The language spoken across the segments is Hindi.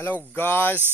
हेलौ गाइस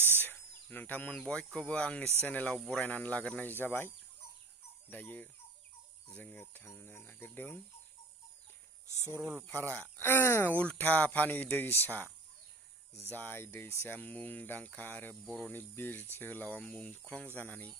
नोंथांमोन बयखौबो आंनि चेनेलाव बरायनानै लाग्रोनाय जाबाय दायो जोङो थांनो नागिरदों सरलपारा उल्था फानि दैसा जाय दैसाया मुंदांखा आरो बर'नि बिर जोहोलावा मुंख्लं जानानै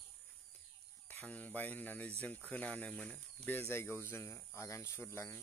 थांबाय होननानै जों खोनानो मोनो बे जायगायाव जोङो आगान सुरलाङो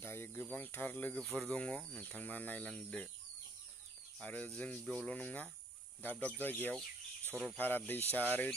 दायो गोबांथार लोगोफोर दङ नोंथांमोना नायलांदो आरो जों बेयावल' नङा दाब दाब जायगायाव सरलपारा दैसा आरो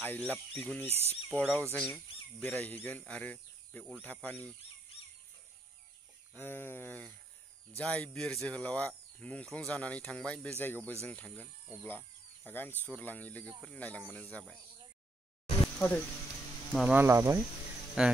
आइ लाभ पिकनिक स्पटआव जों बेरायहैगोन आरो बे उल्थाफानि जाय बिर जोहोलावा मुंख्लं जानानै थांबाय बे जायगायावबो जों थांगोन। अब्ला आगान सुरलाङि लोगोफोर नायलांबानो जाबाय। माबा लाबाय?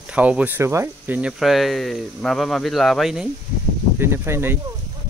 थावबो सोबाय बेनिफ्राय माबा माबि लाबाय नै? बेनिफ्राय नै।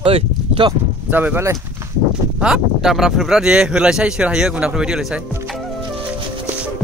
ओइ थ' जाबायबालाय हाब दामराफोरब्रा दे होलायसाय सोर हायो गुनाफोर बायदि होलायसाय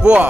बवा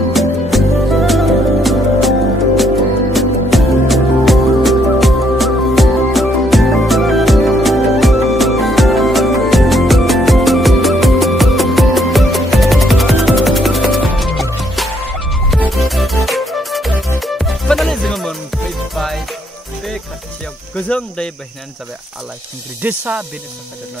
गोजों दै बोहैनानै जाबाय आलाय खुंग्रि दैसा थाखाय जोङो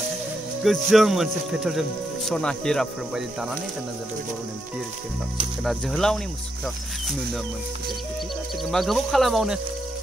गोजों मोनसे पेट्रलजों सना हिराफोर बायदि दानानै दोननाय जाबाय बर'नि बिर जोहोलाव जोहोलावनि मुसुखा नुनो मोनसिगोन। मा गोबाव खालामावनो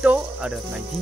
थ' आरो नायदि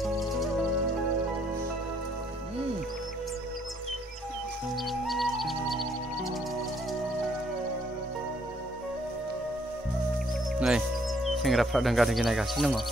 नै सेंग्राफ्रा दोंगा दोंगि नायगासिनो दङ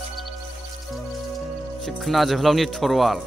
सिखोना जोहोलावनि थरवाल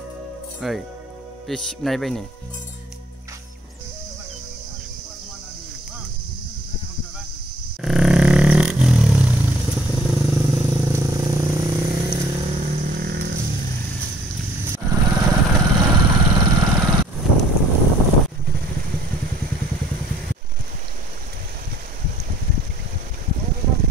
नै बे सिबनायबाय नै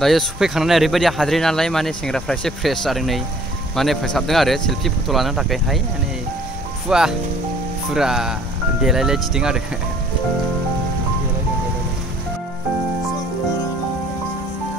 दायो सफैखांनानै ओरैबायदि हाद्रि नालाय माने सेंग्राफ्रा एसे फ्रेस जादों नै माने फोसाबदों आरो सेल्फि फट' लानो थाखायहाय माने फुवा फुरा देलायलायथिदों आरो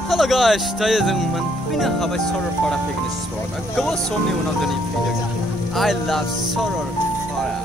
हेल' गाइस दायो जों मोनफैनो हाबाय सरलपारा पिकनिक स्पट गोबाव समनि उनाव दिनै फैदों आइ लाभ सरलपारा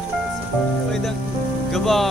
फैदों गोबां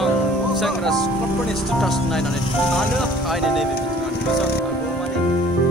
सेंग्रा सिख्लाफोरनि स्टेटास नायनानै थानो हायनो नैबे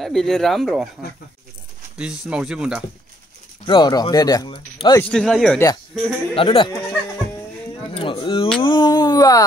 ए भिले राम्रो दिस इज माउजि बुन्दा र र दे दे ओइ स्टेसन लायो दे लादो दे उवा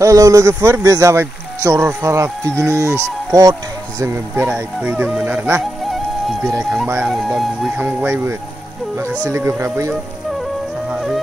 हेलौ लोगोफोर बे जाबाय सरलपारा पिकनिक स्पट जोङो बेरायफैदोंमोन आरो ना बेरायखांबाय आङो दा दुगैखांबायबो माखासे लोगोफ्रा बैयाव साहा आरो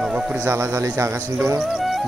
माबाफोर जाला जालि जागासिनो दङ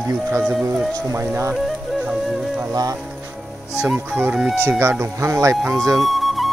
भिउफ्रा जोबोद समायना हाजो हाला। सोमखोर मिथिंगा दंफां लाइफांजों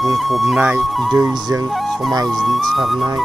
बुंफबनाय, दैजों समायसारनाय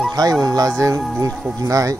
अन्थाइ अनलाजों बुंफबनाय।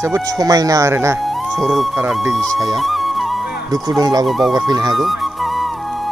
जोबोद समायना आरोना सरलपारा दैसाया दुखु दंब्लाबो बावगारफैनो हागौ।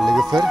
लोगोफोर,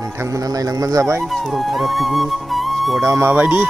नोंथांमोना नायलांबानो जाबाय सरलपारा पिकनिक स्पटआ माबायदि?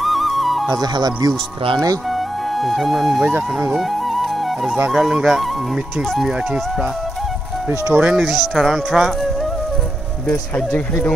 हाजो हाला भिउसफ्रानै नोंथांमोना नुबाय जाखानांगौ। आरो जाग्रा लोंग्रा मिटिंस मिटिंसफ्रा रेस्टुरेन्ट रेस्टुरेन्टफ्रा बे साइडजोंहाय दङ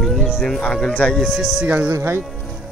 बिनि जों आगोल जा एसे सिगांजोंहाय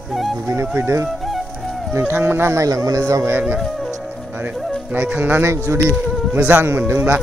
जोङो दुगैनो फैदों नोंथांमोना नायलांबानो जाबाय आरोना आरो नायखांनानै जुदि मोजां मोनदोंब्ला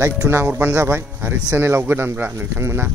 लाइक थुना हरबानो जाबाय आरो चेनेलाव गोदानब्ला नोंथांमोना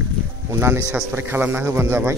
अननानै साबसक्राइब खालामना होबानो जाबाय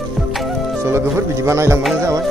स' लोगोफोर बिदिबा नायलांबानो जाबाय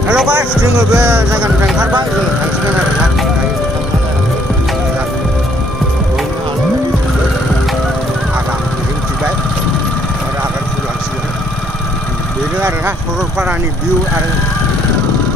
हेल' गाइस जोङो बे जायगानिफ्राय ओंखारबाय जोङो थांसिगोन आरोना आगान मिजिंथिबाय आरो आगान सुरलांसिगोन बेनो आरोना सरलपारानि भिउ आरो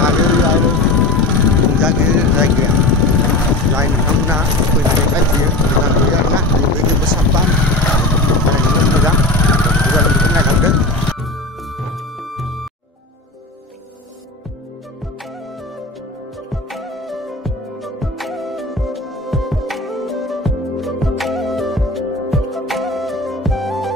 हाजो आरो रंजानो जायगाया जाय नोंथांमोना फैनानै नायफैयो मोजां नुयो आरोना बेबो साफा नायनो मोजां मोजां नायखांदों